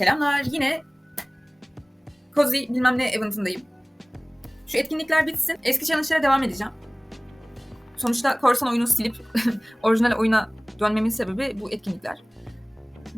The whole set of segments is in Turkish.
Selamlar. Yine Cozy bilmem ne eventındayım. Şu etkinlikler bitsin. Eski challenge'lara devam edeceğim. Sonuçta korsan oyunu silip orijinal oyuna dönmemin sebebi bu etkinlikler.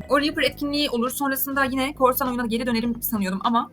O Reaper etkinliği olur. Sonrasında yine korsan oyuna geri dönerim sanıyordum ama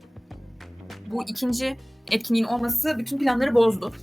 bu ikinci etkinliğin olması bütün planları bozdu.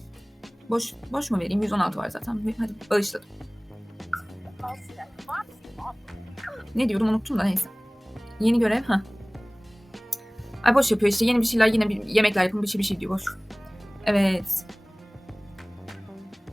Boş boş mu vereyim? 116 var zaten. Hadi bağışladım. Ne diyordum unuttum da neyse. Yeni görev ha. Ay boş yapıyor işte yeni bir şeyler yine bir yemekler yapın bir şey bir şey diyor boş. Evet.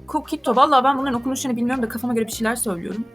Cookito. Vallahi ben bunların okunuşunu bilmiyorum da kafama göre bir şeyler söylüyorum.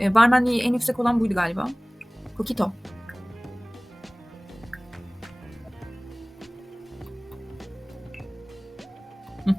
E, barmenliği en yüksek olan buydu galiba. Cookito. Hı.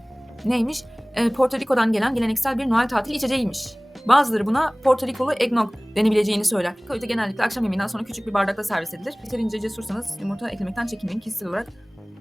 Neymiş? E, Porto Rico'dan gelen geleneksel bir Noel tatil içeceğiymiş. Bazıları buna Porto Ricolu eggnog denebileceğini söyler. Köyde genellikle akşam yemeğinden sonra küçük bir bardakla servis edilir. Yeterince cesursanız yumurta eklemekten çekinmeyin kişisel olarak.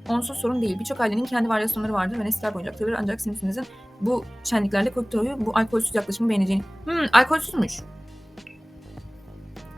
Onsuz sorun değil. Birçok ailenin kendi varyasyonları vardır ve nesiller boyunca aktarılır ancak Simpsons'ın bu şenliklerle Cookito'yu bu alkolsüz yaklaşımı beğeneceğini... Hmm, alkolsüzmüş.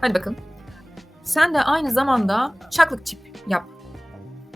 Hadi bakalım. Sen de aynı zamanda chocolate chip yap.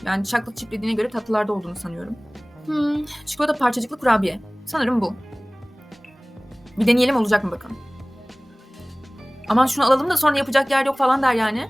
Yani chocolate chip dediğine göre tatlılarda olduğunu sanıyorum. Hmm, çikolata parçacıklı kurabiye. Sanırım bu. Bir deneyelim olacak mı bakalım. Aman şunu alalım da sonra yapacak yer yok falan der yani.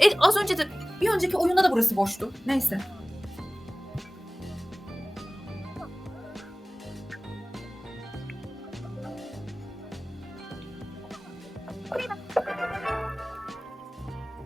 E, az önce de bir önceki oyunda da burası boştu. Neyse.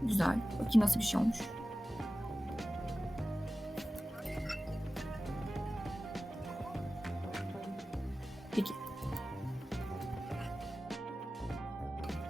Güzel. Bakayım nasıl bir şey olmuş. Peki.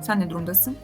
Sen ne durumdasın?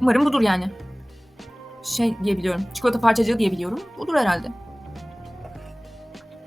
Umarım budur yani. Şey diyebiliyorum. Çikolata parçacığı diyebiliyorum. Budur herhalde.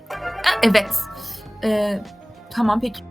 Ha, Evet. Ee, tamam peki.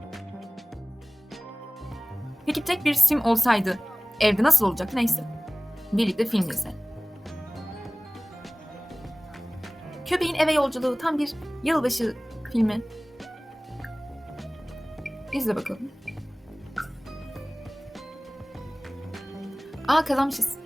Peki tek bir sim olsaydı evde nasıl olacaktı neyse. Birlikte film izle. Köpeğin eve yolculuğu tam bir yılbaşı filmi. İzle bakalım. Aa kazanmışız.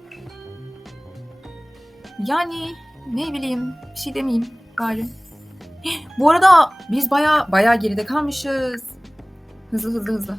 Yani ne bileyim bir şey demeyeyim bari. Bu arada biz baya baya geride kalmışız. Hızlı hızlı hızlı.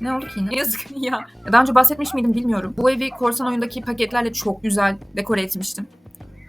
Ne oldu ki yine? Yazık ya. Daha önce bahsetmiş miydim bilmiyorum. Bu evi korsan oyundaki paketlerle çok güzel dekore etmiştim.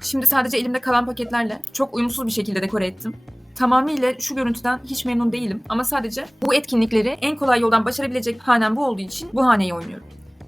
Şimdi sadece elimde kalan paketlerle çok uyumsuz bir şekilde dekore ettim. Tamamıyla şu görüntüden hiç memnun değilim ama sadece bu etkinlikleri en kolay yoldan başarabilecek hanem bu olduğu için bu haneyi oynuyorum.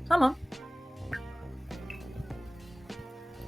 Tamam.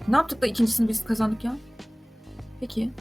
Ne yaptık da ikincisini biz kazandık ya? Peki.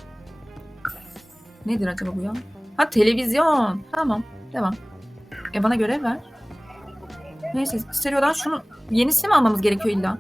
Nedir acaba bu ya? Ha televizyon. Tamam. Devam. E bana görev ver. Neyse stereodan şunu yenisini mi almamız gerekiyor illa?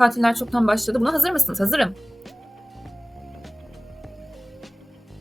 Tatiller çoktan başladı. Buna hazır mısınız? Hazırım.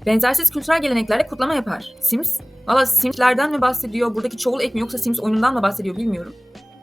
Benzersiz kültürel geleneklerle kutlama yapar. Sims? Valla Sims'lerden mi bahsediyor, buradaki çoğul ek mi yoksa Sims oyunundan mı bahsediyor bilmiyorum.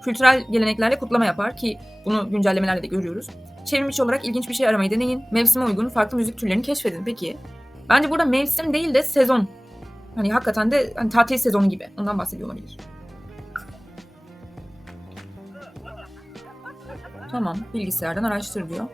Kültürel geleneklerle kutlama yapar ki bunu güncellemelerle de görüyoruz. Çevrimiçi olarak ilginç bir şey aramayı deneyin. Mevsime uygun farklı müzik türlerini keşfedin. Peki. Bence burada mevsim değil de sezon. Hani hakikaten de hani tatil sezonu gibi. Ondan bahsediyor olabilir. Tamam. Bilgisayardan araştır diyor.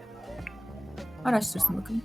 Araştırsın bakalım.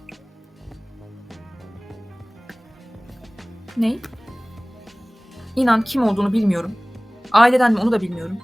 Ne? İnan kim olduğunu bilmiyorum. Aileden mi onu da bilmiyorum.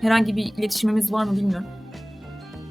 Herhangi bir iletişimimiz var mı bilmiyorum.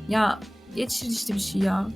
Ya geçir işte bir şey ya.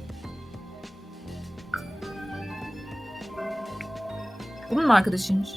Bunun mu arkadaşıymış?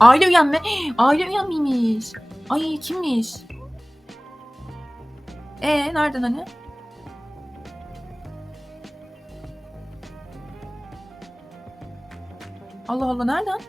Aile üyen mi? Aile üyen miymiş? Ay kimmiş? E nereden hani? Allah Allah nereden?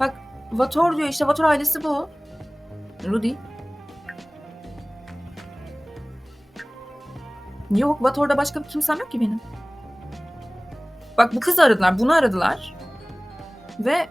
Bak Vator diyor işte Vator ailesi bu. Rudy. Yok Vator'da başka bir kimsem yok ki benim. Bak bu kızı aradılar, bunu aradılar. Ve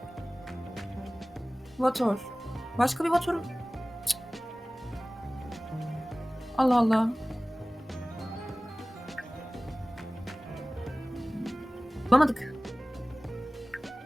Vator. Başka bir Vator. Allah Allah. Bulamadık.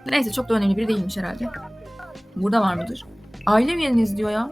Neyse çok da önemli biri değilmiş herhalde. Burada var mıdır? Aile üyeniz diyor ya.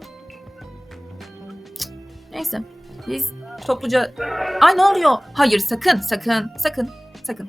Neyse. Biz topluca... Ay ne oluyor? Hayır sakın sakın sakın sakın.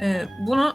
Ee, bunu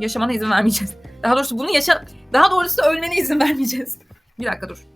yaşamana izin vermeyeceğiz. Daha doğrusu bunu yaşa... Daha doğrusu ölmene izin vermeyeceğiz. Bir dakika dur.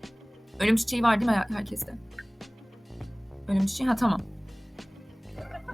Ölüm çiçeği var değil mi her- herkeste? Ölüm çiçeği ha tamam.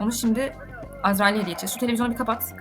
Onu şimdi Azrail'e hediye edeceğiz. Şu televizyonu bir kapat.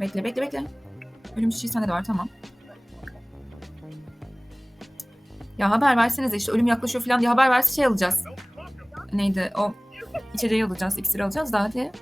Bekle bekle bekle. Ölüm çiçeği sende de var tamam. Ya haber versenize işte ölüm yaklaşıyor falan diye haber verse şey alacağız. Neydi o içeceği alacağız, iksiri alacağız da hadi.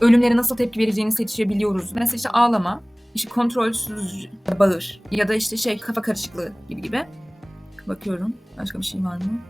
Ölümlere nasıl tepki vereceğini seçebiliyoruz. Mesela işte ağlama, işte kontrolsüz bağır ya da işte şey kafa karışıklığı gibi gibi. Bakıyorum başka bir şey var mı?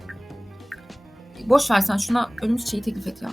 Boş versen şuna ölüm çiçeği teklif et ya.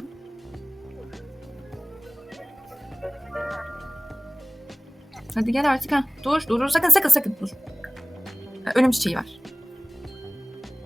Hadi gel artık ha. Dur dur dur sakın sakın sakın dur. Ha, ölüm çiçeği var.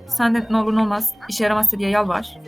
Sen de ne olur ne olmaz işe yaramazsa diye yalvar.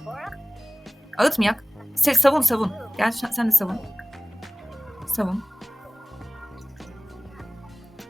Ağıtmayak. Se savun savun. Gel sen de savun. Savun.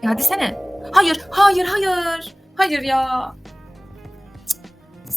Ya hadi sene. Hayır hayır hayır. Hayır ya.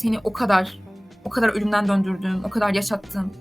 Seni o kadar o kadar ölümden döndürdüm. O kadar yaşattım.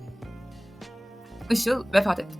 Işıl vefat etti.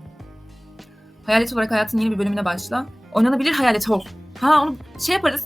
Hayalet olarak hayatın yeni bir bölümüne başla. Oynanabilir hayalet ol. Ha onu şey yaparız.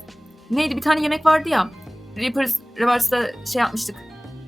Neydi bir tane yemek vardı ya. Reapers Revers'ta şey yapmıştık.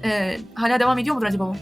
Ee, hala devam ediyor mudur acaba o?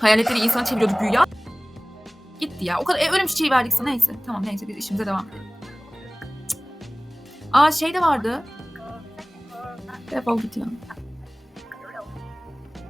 Hayaletleri insan çeviriyorduk güya. Gitti ya. O kadar e, ölüm çiçeği verdik sana. Neyse. Tamam neyse biz işimize devam edelim. Aa şey de vardı. Defol git ya.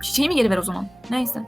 Çiçeği mi geri ver o zaman? Neyse.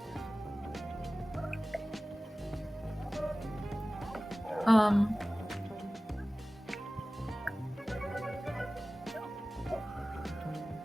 Um,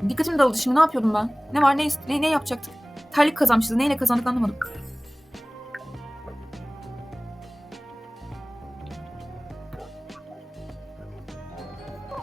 Dikkatim dağıldı şimdi ne yapıyordum ben? Ne var ne, ne, ne yapacaktık? Terlik kazanmışız. Neyle kazandık anlamadım.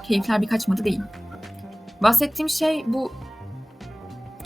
Keyifler bir kaçmadı değil. Bahsettiğim şey bu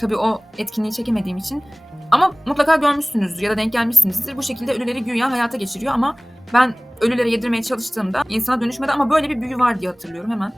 tabii o etkinliği çekemediğim için ama mutlaka görmüşsünüzdür ya da denk gelmişsinizdir. Bu şekilde ölüleri güya hayata geçiriyor ama ben ölülere yedirmeye çalıştığımda insana dönüşmedi ama böyle bir büyü var diye hatırlıyorum hemen.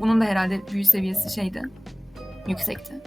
Bunun da herhalde büyü seviyesi şeydi. Yüksekti.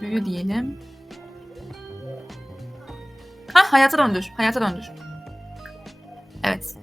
Büyü diyelim. Ha hayata döndür. Hayata döndür. Evet.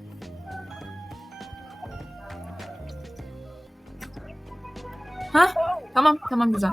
Ha tamam tamam güzel.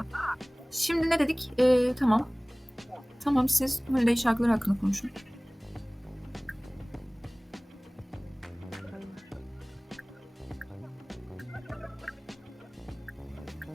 Şimdi ne dedik? Ee, tamam. Tamam siz Holiday şarkıları hakkında konuşun.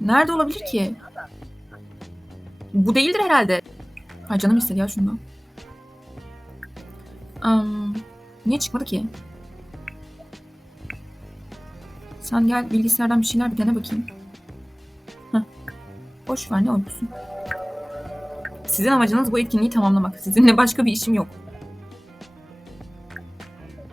Nerede olabilir ki? Bu değildir herhalde. Ay canım istedi ya şundan. Am, niye çıkmadı ki? Sen gel bilgisayardan bir şeyler bir dene bakayım. Boş ver ne olursun. Sizin amacınız bu etkinliği tamamlamak. Sizinle başka bir işim yok.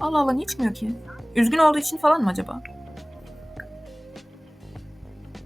Allah Allah niye çıkmıyor ki? Üzgün olduğu için falan mı acaba?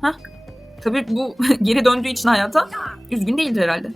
Hah. Tabii bu geri döndüğü için hayata üzgün değildir herhalde.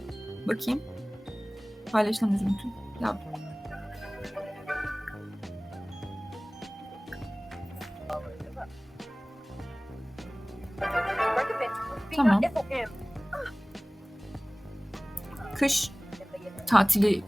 Bakayım. Paylaşılan üzüntü. Ya Tamam. kış tatili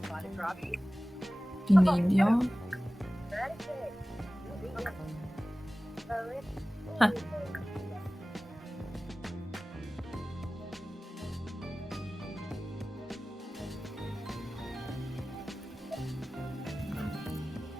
dinleyin diyor. Heh.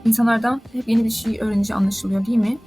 İnsanlardan hep yeni bir şey öğrenici anlaşılıyor değil mi?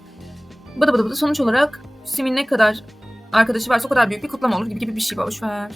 Bıdı bıdı bıdı sonuç olarak Sim'in ne kadar arkadaşı varsa o kadar büyük bir kutlama olur gibi gibi bir şey. Boş ver.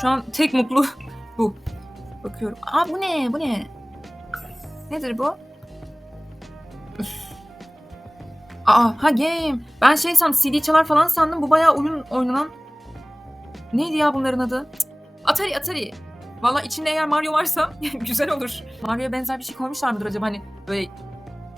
Şu an tek mutlu bu. Bakıyorum. Aa bu ne? Bu ne? Nedir bu? Üf. Aa ha game. Ben şey sandım CD çalar falan sandım. Bu bayağı oyun oynanan. Neydi ya bunların adı? Atari Atari. Valla içinde eğer Mario varsa güzel olur. Mario'ya benzer bir şey koymuşlar mıdır acaba hani böyle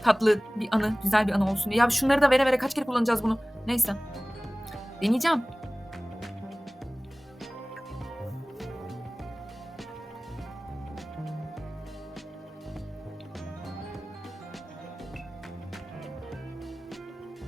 tatlı bir anı, güzel bir anı olsun diye. Ya şunları da vere vere kaç kere kullanacağız bunu. Neyse. Deneyeceğim.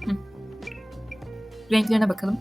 Hı. Renklerine bakalım.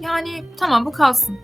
Yani tamam bu kalsın.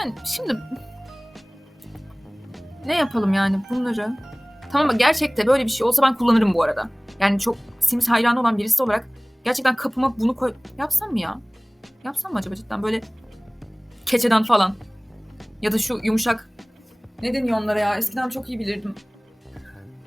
Yani şimdi ne yapalım yani bunları? Tamam ama gerçekte böyle bir şey olsa ben kullanırım bu arada. Yani çok Sims hayranı olan birisi olarak gerçekten kapıma bunu koy... Yapsam mı ya? Yapsam mı acaba cidden böyle keçeden falan? Ya da şu yumuşak... Ne deniyor onlara ya? Eskiden çok iyi bilirdim.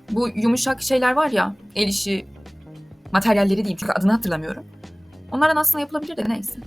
Bu yumuşak şeyler var ya, el işi materyalleri diyeyim çünkü adını hatırlamıyorum. Onlardan aslında yapılabilir de neyse.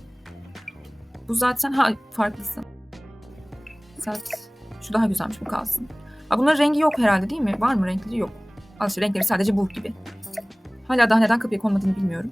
Bu zaten ha farklısı. Zaten şu daha güzelmiş bu kalsın. Ha, bunların rengi yok herhalde değil mi? Var mı renkleri? Yok. Al işte renkleri sadece bu gibi. Hala daha neden kapıya konmadığını bilmiyorum.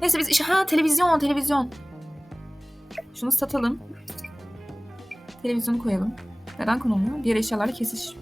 Neyse biz işe... Ha televizyon, televizyon. Şunu satalım. Televizyonu koyalım. Neden konulmuyor? Diğer eşyalarla kesiş.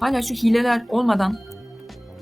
Hala şu hileler olmadan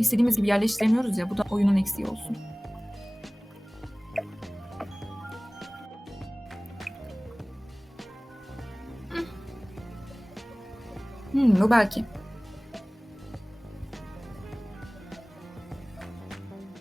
istediğimiz gibi yerleştiremiyoruz ya. Bu da oyunun eksiği olsun. Hmm, bu belki.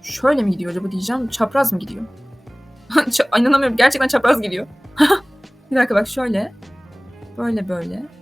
Şöyle mi gidiyor acaba diyeceğim. Çapraz mı gidiyor? İnanamıyorum. Gerçekten çapraz gidiyor. bir dakika bak şöyle. Böyle böyle.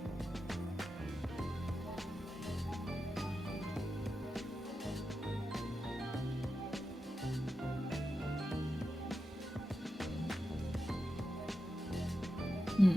Hmm.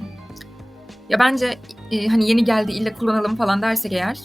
Ya bence e, hani yeni geldi ille kullanalım falan dersek eğer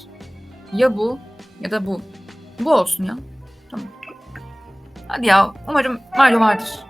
ya bu ya da bu. Bu olsun ya. Tamam. Hadi ya umarım Mario vardır.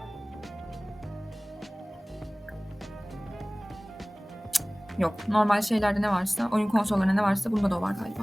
Yok normal şeylerde ne varsa oyun konsollarında ne varsa bunda da var galiba.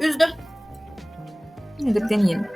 Üzdü. Yine de deneyelim.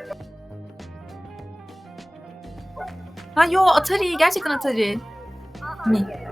Ha yo Atari gerçekten Atari. Mi?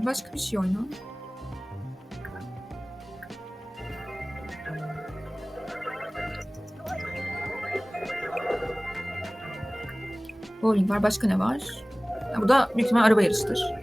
Tamam başka bir şey oyna. Bowling var. Başka ne var? Ha, bu da büyük ihtimal araba yarışıdır.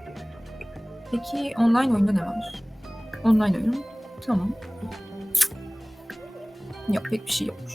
Peki online oyunda ne var? Online oyun. Tamam. Yok pek bir şey yokmuş.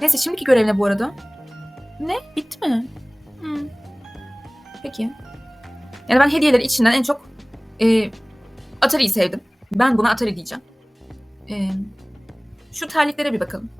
Neyse şimdiki görev ne bu arada? Ne? Bitti mi? Hmm. Peki. Yani ben hediyeleri içinden en çok e, Atari'yi sevdim. Ben buna Atari diyeceğim. E, şu terliklere bir bakalım.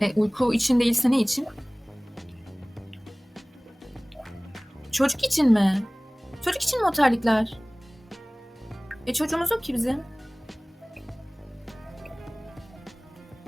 E, uyku için değilse ne için? Çocuk için mi? Çocuk için mi o terlikler? E çocuğumuz yok ki bizim.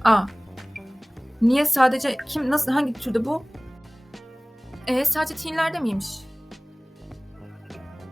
Aa. Niye sadece kim nasıl hangi türde bu? E sadece teenlerde miymiş?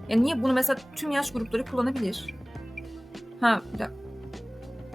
Ya niye bunu mesela tüm yaş grupları kullanabilir? Ha bir dakika.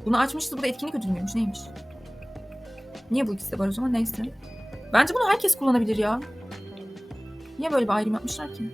Bunu açmıştı bu da etkinlik ödülü müymüş neymiş? Niye bu ikisi de var o zaman neyse. Bence bunu herkes kullanabilir ya. Niye böyle bir ayrım yapmışlar ki?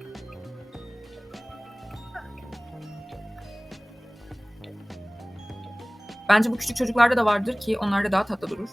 Bence bu küçük çocuklarda da vardır ki onlarda daha tatlı durur.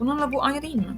Bununla bu aynı değil mi?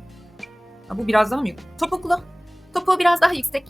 Ha, bu biraz daha mı yüksek? Topuklu. Topuğu biraz daha yüksek.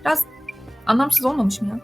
Biraz anlamsız olmamış mı ya?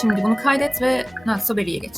Şimdi bunu kaydet ve ha, Soberi'ye geç.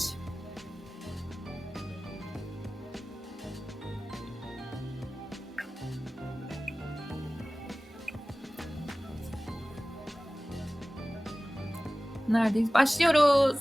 Neredeyiz? Başlıyoruz.